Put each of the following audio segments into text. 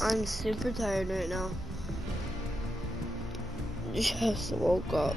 I'm super tired right now. Just woke up.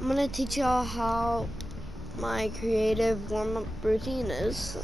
I'm gonna teach y'all how my creative warm-up routine is.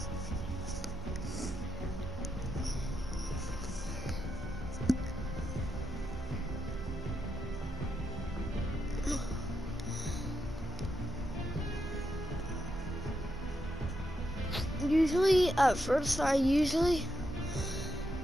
Usually, at first, I usually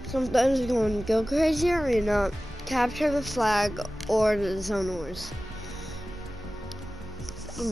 sometimes go and go crazy arena, capture the flag, or the zone wars.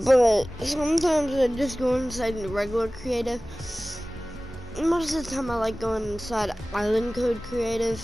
But sometimes I just go inside the regular creative. Most of the time I like going inside island code creative.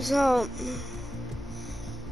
So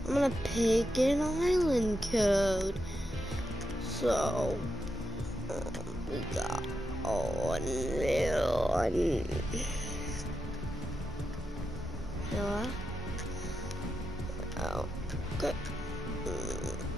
I'm gonna pick an island code. So million. Yeah. Oh, okay.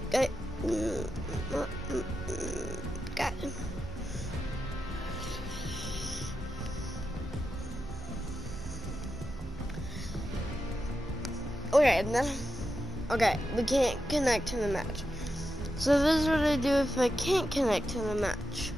Okay. Got. Okay, and then, okay, we can't connect to the match. So this is what I do if I can't connect to the match.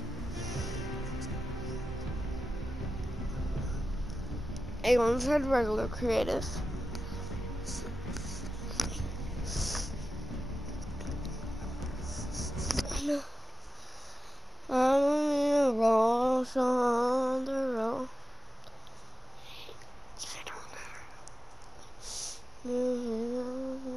I go inside regular creative. I'm in a rush on the road.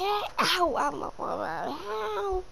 Okay. Ow, I'm not Ow.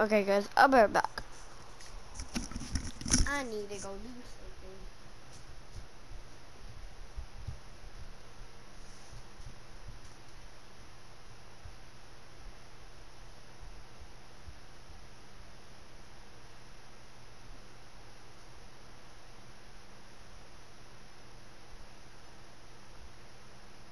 Okay, guys, I'll be right back. I need to go do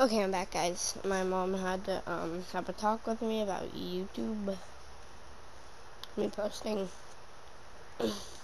Okay, I'm back, guys. My mom had to um, have a talk with me about YouTube. Me posting.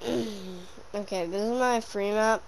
okay, this is my free map.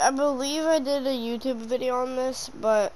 I believe I did a YouTube video on this, but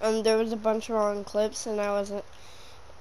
um, there was a bunch of wrong clips and I wasn't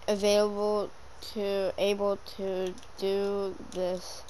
available to, able to do this.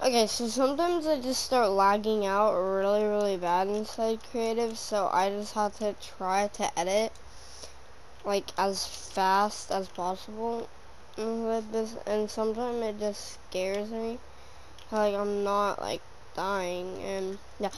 Okay, so sometimes I just start lagging out really, really bad inside creative, so I just have to try to edit like as fast as possible with this, and sometimes it just scares me. Like I'm not like dying, and yeah.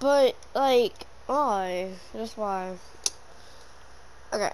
But like, why? Just why? Okay.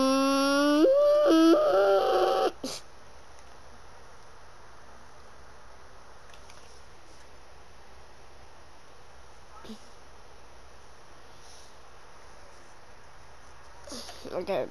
Okay.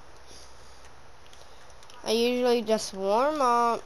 I usually just warm up.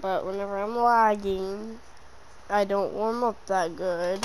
But whenever I'm lagging, I don't warm up that good.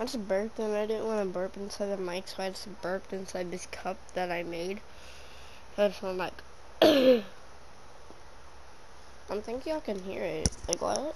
I just burped and I didn't want to burp inside the mic, so I just burped inside this cup that I made. I just went like, I think y'all can hear it. Like what?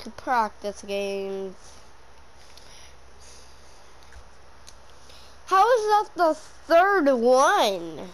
To practice games. How is that the third one?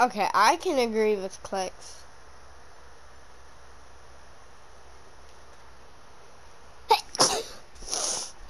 Okay, I can agree with clicks.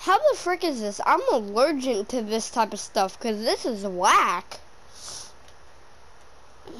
How the frick is this? I'm allergic to this type of stuff because this is whack.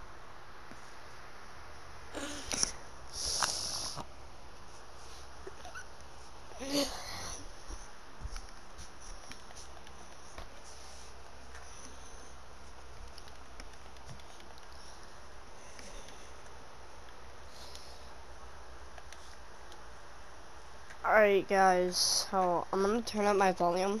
Alright guys, so I'm gonna turn up my volume.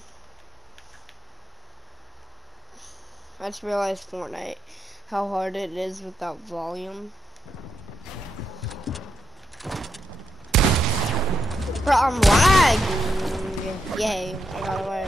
I just realized Fortnite, how hard it is without volume. Bro, I'm lagging. Yay, I got away.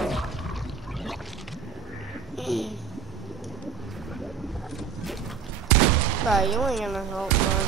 Bro, you ain't gonna help my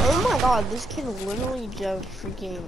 Oh my god, this kid literally just freaking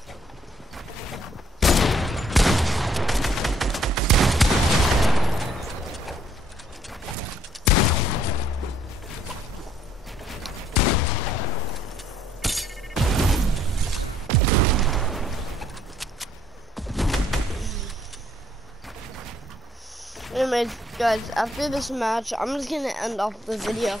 Anyways, guys, after this match, I'm just gonna end off the video.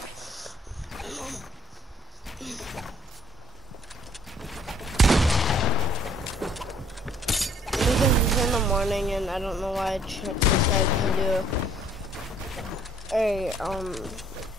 Because it's in the morning and I don't know why I decided to do a um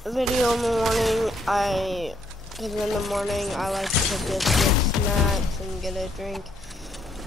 video in the morning. I, because in the morning I like to get snacks and get a drink.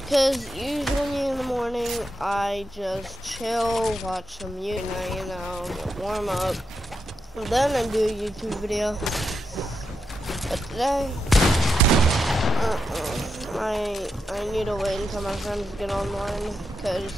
Because usually in the morning, I just chill, watch some YouTube, you know, warm up. And then I do a YouTube video. But today, uh -uh, I, I need to wait until my friends get online. Because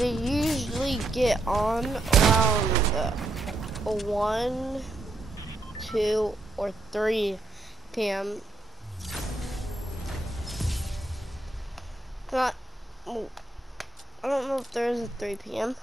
they usually get on around 1, 2, or 3 p.m. not, I don't know if there is a 3 p.m.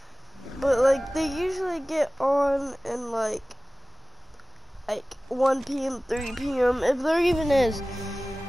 But like they usually get on in like like 1 p.m., 3 p.m. If there even is,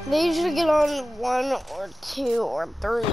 they usually get on 1 or 2 or 3.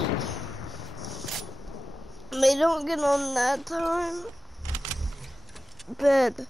They don't get on that time. But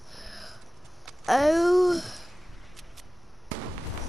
oh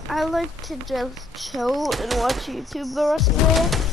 I like to just chill and watch YouTube the rest of the day.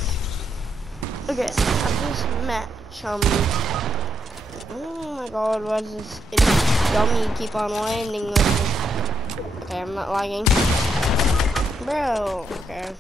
Okay, after this match, um, oh my god, what is this dummy keep on landing Okay, I'm not lagging. Bro, okay.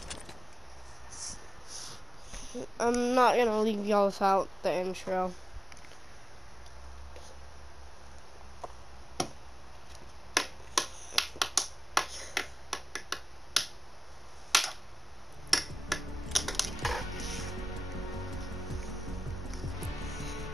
I'm not gonna leave y'all without the intro.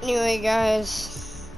Anyway, guys,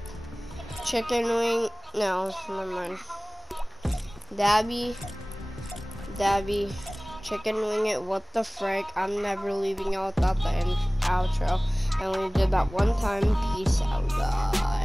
chicken wing. No, never mind. Dabby, Dabby, chicken wing it. What the frick? I'm never leaving y'all without the outro. I only did that one time. Peace out, guys.